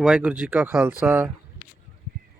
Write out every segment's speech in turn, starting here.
ਵਾਹਿਗੁਰੂ ਜੀ ਕਾ ਖਾਲਸਾ,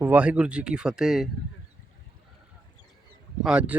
ਵਾਹਿਗੁਰੂ ਜੀ ਕੀ ਫਤਿਹ। ਅੱਜ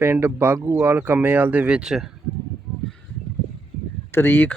ਪਿੰਡ ਬਾਗੂਵਾਲ ਕੰਮੇਵਾਲ ਦੇ ਵਿੱਚ ਤਰੀਕ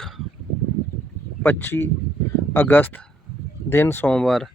25 ਅਗਸਤ ਦਿਨ ਸੋਮਵਾਰ।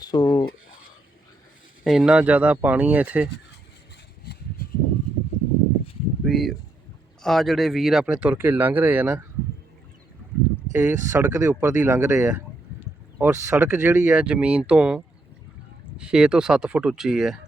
ਸੋ ਇੰਨਾ ਜ਼ਿਆਦਾ ਪਾਣੀ ਹੈ ਇੱਥੇ ਵੀ ਆ ਜਿਹੜੇ ਵੀਰ ਆਪਣੇ ਤੁਰ ਕੇ ਲੰਘ ਰਹੇ ਆ ਨਾ ਇਹ ਸੜਕ ਦੇ ਉੱਪਰ ਦੀ ਲੰਘ ਰਹੇ ਆ। ਔਰ ਸੜਕ ਜਿਹੜੀ ਹੈ ਜ਼ਮੀਨ ਤੋਂ 6 ਤੋਂ 7 ਫੁੱਟ ਉੱਚੀ ਹੈ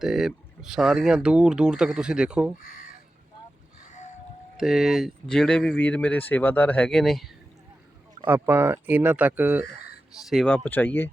ਤੇ ਸਾਰੀਆਂ ਦੂਰ ਦੂਰ ਤੱਕ ਤੁਸੀਂ ਦੇਖੋ। ਤੇ ਜਿਹੜੇ ਵੀ ਵੀਰ ਮੇਰੇ ਸੇਵਾਦਾਰ ਹੈਗੇ ਨੇ, ਆਪਾਂ ਇਹਨਾਂ ਤੱਕ ਸੇਵਾ ਪਹੁੰਚਾਈਏ।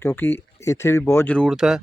ਕਿਉਂਕਿ ਇੱਥੇ ਵੀ ਬਹੁਤ ਜ਼ਰੂਰਤ ਹੈ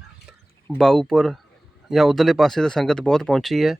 ਬਾਊਪੁਰ ਜਾਂ ਉਧਰਲੇ ਪਾਸੇ ਤਾਂ ਸੰਗਤ ਬਹੁਤ ਪਹੁੰਚੀ ਹੈ।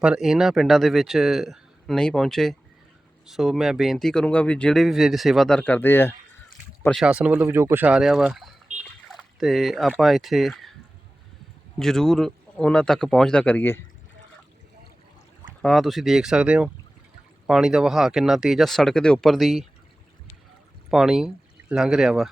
ਪਰ ਇਹਨਾਂ ਪਿੰਡਾਂ ਦੇ ਵਿੱਚ ਨਹੀਂ ਪਹੁੰਚੇ। ਸੋ ਮੈਂ ਬੇਨਤੀ ਕਰੂੰਗਾ ਵੀ ਜਿਹੜੇ ਵੀ ਸੇਵਾਦਾਰ ਕਰਦੇ ਆ, ਪ੍ਰਸ਼ਾਸਨ ਵੱਲੋਂ ਵੀ ਜੋ ਕੁਝ ਆ ਰਿਹਾ ਵਾ, ਤੇ ਆਪਾਂ ਇੱਥੇ ਜ਼ਰੂਰ ਉਹਨਾਂ ਤੱਕ ਪਹੁੰਚਦਾ ਕਰੀਏ। ਹਾਂ ਤੁਸੀਂ ਦੇਖ ਸਕਦੇ ਹੋ, ਪਾਣੀ ਦਾ ਵਹਾਅ ਕਿੰਨਾ ਤੇਜ਼ ਆ, ਸੜਕ ਦੇ ਉੱਪਰ ਦੀ ਪਾਣੀ ਲੰਘ ਰਿਹਾ ਵਾ।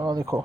ਆ ਦੇਖੋ।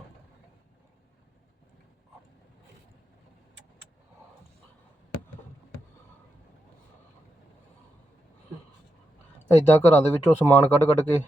ਇਦਾਂ ਘਰਾਂ ਦੇ ਵਿੱਚੋਂ ਸਮਾਨ ਕੱਢ ਕੱਢ ਕੇ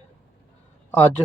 ਅੱਜ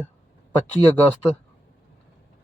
25 ਅਗਸਤ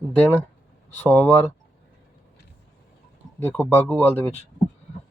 ਦਿਨ ਸੋਮਵਾਰ, ਦੇਖੋ ਬਾਗੂਵਾਲ ਦੇ ਵਿੱਚ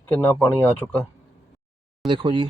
ਕਿੰਨਾ ਪਾਣੀ ਆ ਚੁੱਕਾ। ਦੇਖੋ ਜੀ,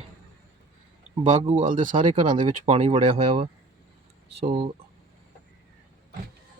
ਬਾਗੂਵਾਲ ਦੇ ਸਾਰੇ ਘਰਾਂ ਦੇ ਵਿੱਚ ਪਾਣੀ ਵੜਿਆ ਹੋਇਆ ਵਾ। ਸੋ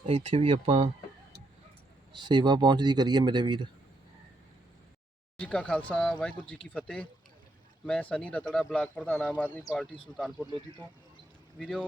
ਇੱਥੇ ਵੀ ਆਪਾਂ ਸੇਵਾ ਪਹੁੰਚਦੀ ਕਰੀਏ ਮੇਰੇ ਵੀਰ। ਜੀ ਕਾ ਖਾਲਸਾ, ਵਾਹਿਗੁਰੂ ਜੀ ਕੀ ਫਤਿਹ। ਮੈਂ ਸਨੀ ਰਤੜਾ ਬਲਾਕ ਪ੍ਰਧਾਨ ਆਮ ਆਦਮੀ ਪਾਰਟੀ ਸੁਲਤਾਨਪੁਰ ਲੋਧੀ ਤੋਂ। ਵੀਡੀਓ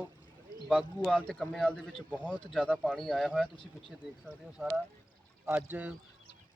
ਬਾਗੂਵਾਲ ਤੇ ਕੰਮੇਵਾਲ ਦੇ ਵਿੱਚ ਬਹੁਤ ਜ਼ਿਆਦਾ ਪਾਣੀ ਆਇਆ ਹੋਇਆ, ਤੁਸੀਂ ਪਿੱਛੇ ਦੇਖ ਸਕਦੇ ਹੋ ਸਾਰਾ। ਅੱਜ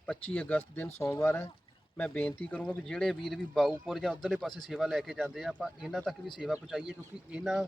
25 ਅਗਸਤ ਦਿਨ ਸੋਮਵਾਰ ਹੈ। ਮੈਂ ਬੇਨਤੀ ਕਰੂੰਗਾ ਵੀ ਜਿਹੜੇ ਵੀਰ ਵੀ ਬਾਊਪੁਰ ਜਾਂ ਉਧਰਲੇ ਪਾਸੇ ਸੇਵਾ ਲੈ ਕੇ ਜਾਂਦੇ ਆ, ਆਪਾਂ ਇਹਨਾਂ ਤੱਕ ਵੀ ਸੇਵਾ ਪਹੁੰਚਾਈਏ, ਕਿਉਂਕਿ ਇਹਨਾਂ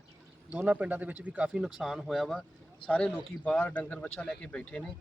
ਦੋਨਾਂ ਪਿੰਡਾਂ ਦੇ ਵਿੱਚ ਵੀ ਕਾਫੀ ਨੁਕਸਾਨ ਹੋਇਆ ਵਾ। ਸਾਰੇ ਲੋਕੀ ਬਾਹਰ ਡੰਗਰ ਵੱਛਾ ਲੈ ਕੇ ਬੈਠੇ ਨੇ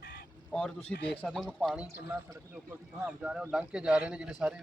ਔਰ ਤੁਸੀਂ ਦੇਖ ਸਕਦੇ ਹੋ ਕਿ ਪਾਣੀ ਕਿੰਨਾ ਸੜਕ ਦੇ ਉੱਪਰ ਦੀ ਬਹਾਵ ਜਾ ਰਿਹਾ ਉਹ ਲੰਘ ਕੇ ਜਾ ਰਹੇ ਨੇ ਜਿਹੜੇ ਸਾਰੇ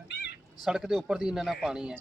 ਸੜਕ ਦੇ ਉੱਪਰ ਦੀ ਇੰਨਾ ਨਾ ਪਾਣੀ ਹੈ।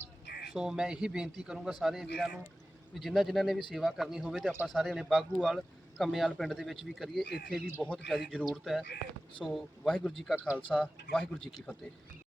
ਸੋ ਮੈਂ ਇਹੀ ਬੇਨਤੀ ਕਰੂੰਗਾ ਸਾਰੇ ਵੀਰਾਂ ਨੂੰ ਵੀ ਜਿਨ੍ਹਾਂ ਜਿਨ੍ਹਾਂ ਨੇ ਵੀ ਸੇਵਾ ਕਰਨੀ ਹੋਵੇ ਤੇ ਆਪਾਂ ਸਾਰੇ ਨੇ ਬਾਗੂਵਾਲ, ਕੰਮੇਵਾਲ ਪਿੰਡ ਦੇ ਵਿੱਚ ਵੀ ਕਰੀਏ, ਇੱਥੇ ਵੀ ਬਹੁਤ ਜ਼ਿਆਦਾ ਜ਼ਰੂਰਤ ਹੈ। ਸੋ ਵਾਹਿਗੁਰੂ ਜੀ ਕਾ ਖਾਲਸਾ, ਵਾਹਿਗੁਰੂ ਜੀ ਕੀ ਫਤਿਹ।